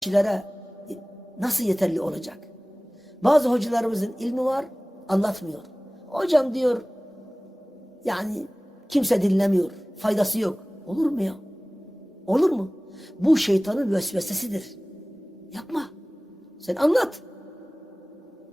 kişilere nasıl yeterli olacak? Bazı hocalarımızın ilmi var, anlatmıyor. Hocam diyor, yani kimse dinlemiyor, faydası yok. Olur mu ya? Olur mu? Bu şeytanın vesvesesidir. Yapma. Sen anlat.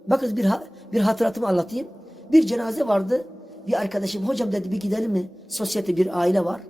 Bakın bir, bir hatıratımı anlatayım. Bir cenaze vardı. Bir arkadaşım hocam dedi bir gidelim mi? Sosyete bir aile var.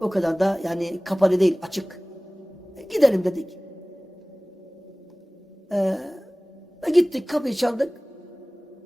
O kadar da yani kapalı değil açık. E, gidelim dedik. Ee, gittik kapıyı çaldık.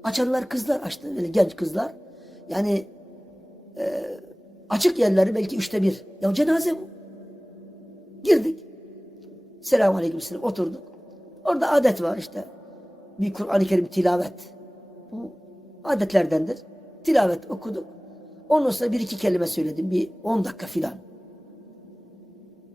Açanlar kızlar açtı. Böyle genç kızlar. Yani e, açık yerleri belki üçte bir. Ya cenaze bu. Girdik. Selamun aleyküm selam. Oturduk. Orada adet var işte. Bir Kur'an-ı Kerim tilavet. Bu adetlerdendir. Tilavet okuduk. Ondan sonra bir iki kelime söyledim. Bir on dakika filan.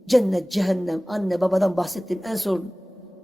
Cennet, cehennem, anne babadan bahsettim. En son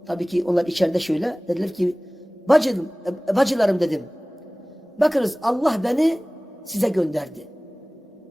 tabii ki onlar içeride şöyle dediler ki bacım, e, bacılarım dedim. Bakınız Allah beni size gönderdi.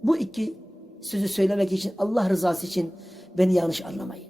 Bu iki sözü söylemek için Allah rızası için beni yanlış anlamayın.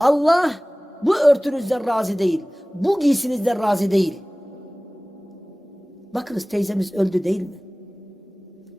Allah bu örtünüzden razı değil. Bu giysinizden razı değil. Bakınız teyzemiz öldü değil mi?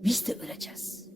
Biz de öleceğiz.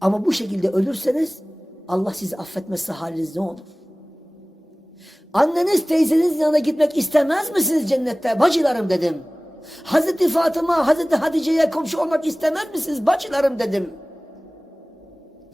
Ama bu şekilde ölürseniz Allah sizi affetmezse haliniz ne olur? Anneniz teyzenizin yanına gitmek istemez misiniz cennette? Bacılarım dedim. Hazreti Fatıma, Hazreti Hatice'ye komşu olmak istemez misiniz? Bacılarım dedim.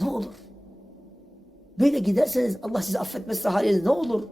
Ne olur? Böyle giderseniz Allah sizi affetmezse haliniz ne olur?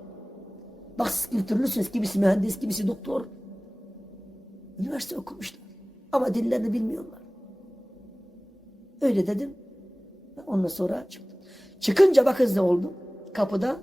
Bak siz kültürlüsünüz. Kimisi mühendis, kimisi doktor. Üniversite okumuşlar. Ama dillerini bilmiyorlar. Öyle dedim. Ondan sonra çıktım. Çıkınca bakın ne oldu? Kapıda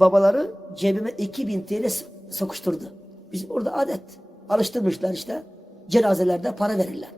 babaları cebime 2000 TL sokuşturdu. Bizim orada adet. Alıştırmışlar işte. Cenazelerde para verirler.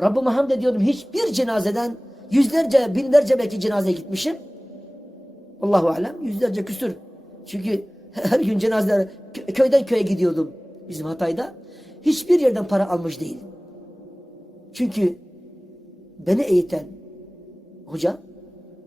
Rabbime hamd ediyorum. Hiçbir cenazeden yüzlerce, binlerce belki cenazeye gitmişim. Allahu alem yüzlerce küsür. Çünkü her gün cenazeler kö- köyden köye gidiyordum bizim Hatay'da. Hiçbir yerden para almış değilim. Çünkü beni eğiten hoca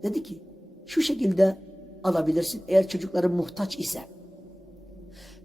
dedi ki şu şekilde alabilirsin eğer çocukların muhtaç ise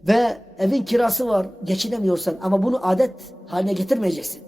ve evin kirası var geçinemiyorsan ama bunu adet haline getirmeyeceksin.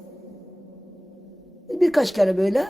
Birkaç kere böyle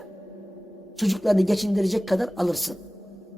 çocuklarını geçindirecek kadar alırsın.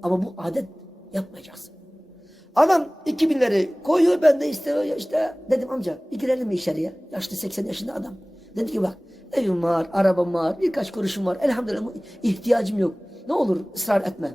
Ama bu adet yapmayacaksın. Adam 2000'leri koyuyor ben de işte işte dedim amca girelim mi içeriye? Yaşlı 80 yaşında adam. Dedi ki bak evim var, arabam var, birkaç kuruşum var. Elhamdülillah ihtiyacım yok. Ne olur ısrar etme.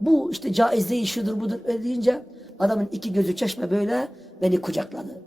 Bu işte caiz değil şudur budur öyle deyince adamın iki gözü çeşme böyle beni kucakladı.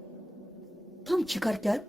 Tam çıkarken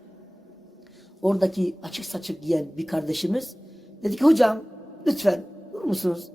oradaki açık saçık giyen bir kardeşimiz dedi ki hocam lütfen durur musunuz?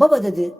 Baba dedi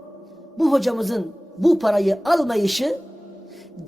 bu hocamızın bu parayı almayışı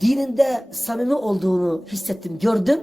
dininde samimi olduğunu hissettim, gördüm.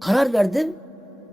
Karar verdim.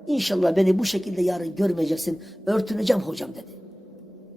İnşallah beni bu şekilde yarın görmeyeceksin. Örtüneceğim hocam dedi.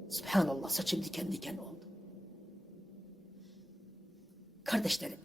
Subhanallah saçım diken diken oldu. Kardeşlerim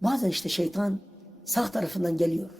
bazen işte şeytan sağ tarafından geliyor.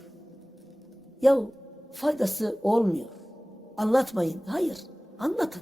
Yahu faydası olmuyor. Anlatmayın. Hayır. Anlatın.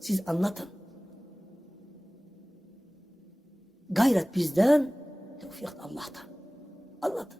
Siz anlatın. Gayret bizden, tevfik Allah'tan. Anlatın.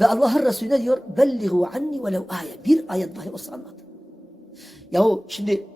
Ve Allah'ın Resulü ne diyor? Bellihu anni velev ayet. Bir ayet dahi olsa anlatın. Yahu şimdi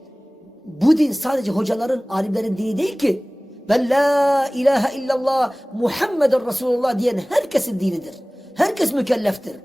bu din sadece hocaların, alimlerin dini değil ki. Ben la ilahe illallah Muhammeden Resulullah diyen herkesin dinidir. Herkes mükelleftir.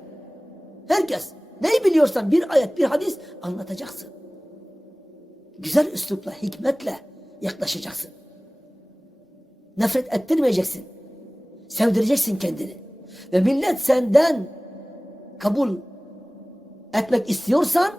Herkes. Neyi biliyorsan bir ayet, bir hadis anlatacaksın. Güzel üslupla, hikmetle yaklaşacaksın. Nefret ettirmeyeceksin. Sevdireceksin kendini. Ve millet senden kabul etmek istiyorsan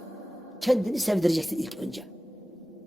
kendini sevdireceksin ilk önce.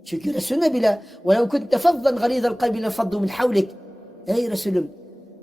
Çünkü Resulüne bile وَلَوْ كُنْتَ فَضًّا غَلِيظَ الْقَلْبِ لَفَضُّوا مِنْ حَوْلِكَ Ey Resulüm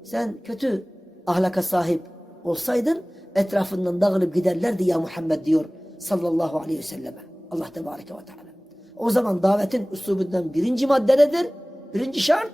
sen kötü ahlaka sahip olsaydın etrafından dağılıp giderlerdi ya Muhammed diyor sallallahu aleyhi ve selleme. Allah tebareke ve teala. O zaman davetin üslubundan birinci madde nedir? Birinci şart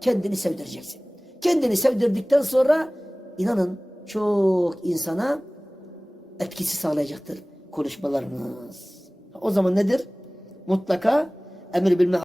kendini sevdireceksin. Kendini sevdirdikten sonra inanın çok insana etkisi sağlayacaktır konuşmalarınız. O zaman nedir? Mutlaka الأمر بالمعروف